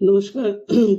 নমস্কার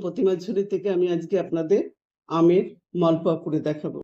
প্রতিমা ঝুড়ি থেকে আমি আজকে আপনাদের আমের মালপোয়া করে দেখাবো।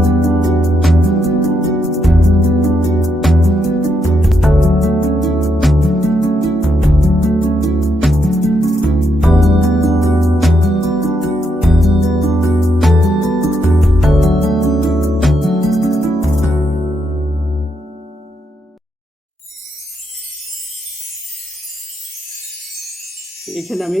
এখানে আমি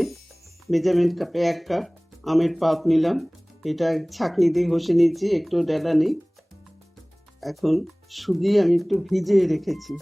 মেজারমেন্ট কাপে এক কাপ, আমের পাপ নিলাম। এটা ছাঁকনি দিয়ে ঘষে নিয়েছি, একটু ডেলা নেই। এখন সুজি আমি একটু ভিজিয়ে রেখেছি।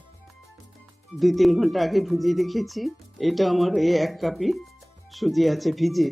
দুই তিন ঘণ্টা আগে ভিজিয়ে রেখেছি। এটা আমার এই এক কাপই সুজি আছে ভিজে।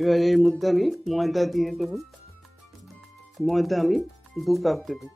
এবার এর মধ্যে আমি ময়দা দিয়ে দেবো। ময়দা আমি দু কাপ দেবো।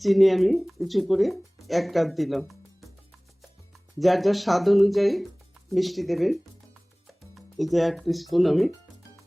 চিনি আমি উঁচু করে এক কাপ দিলাম। যার যার স্বাদ অনুযায়ী মিষ্টি দেবেন। এই যে এক স্পুন আমি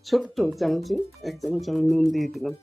ছোট্ট চামচে, এক চামচ আমি নুন দিয়ে দিলাম।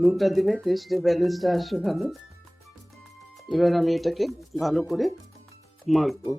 নুনটা দিলে টেস্টের ব্যালেন্সটা আসে ভালো। এবার আমি এটাকে ভালো করে মাখবো।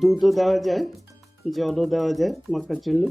দুধও দেওয়া যায়, জলও দেওয়া যায় মাখার জন্য।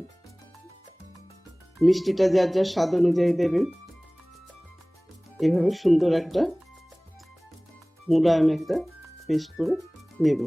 মিষ্টিটা যার যার স্বাদ অনুযায়ী দেবেন। এভাবে সুন্দর একটা মোলায়েম একটা পেস্ট করে নেব।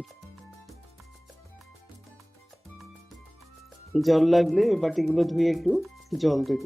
জল লাগলে ওই বাটিগুলো ধুয়ে একটু জল দেব।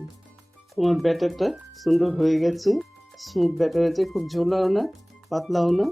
তোমার ব্যাটারটা সুন্দর হয়ে গেছে। স্মুথ ব্যাটার আছে, খুব ঝোলাও না, পাতলাও না।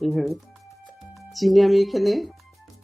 এইভাবে। চিনি আমি এখানে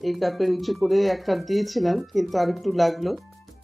এই কাপের উঁচু করে এক কাপ দিয়েছিলাম, কিন্তু আর একটু লাগল।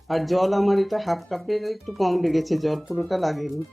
আর জল আমার এটা হাফ কাপের একটু কম লেগেছে, জল পুরোটা লাগেনি।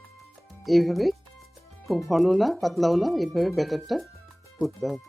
এইভাবে খুব ঘন না, পাতলাও না, এইভাবে ব্যাটারটা করতে হবে।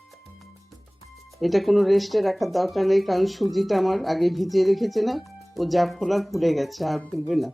এটা কোনো রেস্টে রাখার দরকার নেই, কারণ সুজিটা আমার আগে ভিজিয়ে রেখেছে না, ও যা ফোলার ফুলে গেছে, আর ফুলবে না।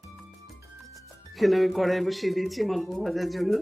এখানে আমি কড়াই বসিয়ে দিয়েছি মালপো ভাজার জন্য।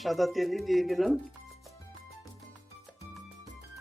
সাদা তেলই দিয়ে দিলাম।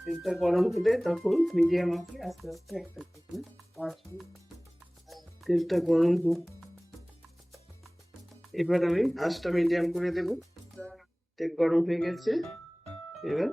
তেলটা গরম হলে তখন মিডিয়াম আছে আস্তে আস্তে একটা তেলটা গরম হোক। এবার আমি আঁচটা মিডিয়াম করে দেব। গরম হয়ে গেছে। এবার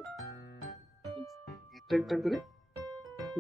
একটা একটা করে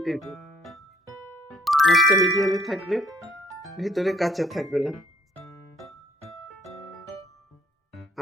দেব। আঁচটা মিডিয়ামে থাকলে ভিতরে কাঁচা থাকবে না।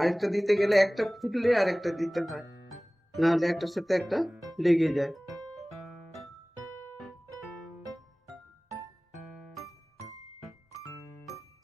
আরেকটা দিতে গেলে একটা ফুটলে আরেকটা দিতে হয়। নাহলে একটার সাথে একটা লেগে যায়।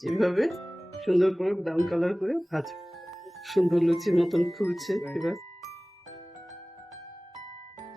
এভাবে সুন্দর করে ব্রাউন কালার করে ভাজবো সুন্দর লুচির মতন ফুলছে এবার।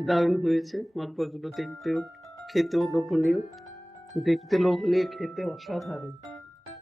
দারুণ হয়েছে। মালপোয়াগুলো দেখতেও খেতেও লোভনীয়। দেখতে লোভনীয় খেতে অসাধারণ।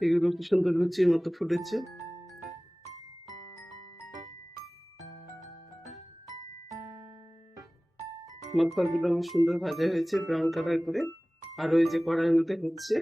এগুলো কি সুন্দর লুচির মতো ফুলেছে। মালপোয়াগুলো আমার সুন্দর ভাজা হয়েছে ব্রাউন কালার করে। আর ওই যে কড়াইয়ের মধ্যে হচ্ছে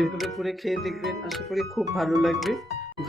এভাবে করে খেয়ে দেখবেন। আশা করি খুব ভালো লাগবে।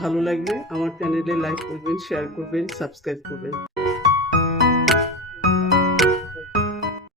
ভালো লাগবে আমার চ্যানেলে লাইক করবেন শেয়ার করবেন সাবস্ক্রাইব করবেন।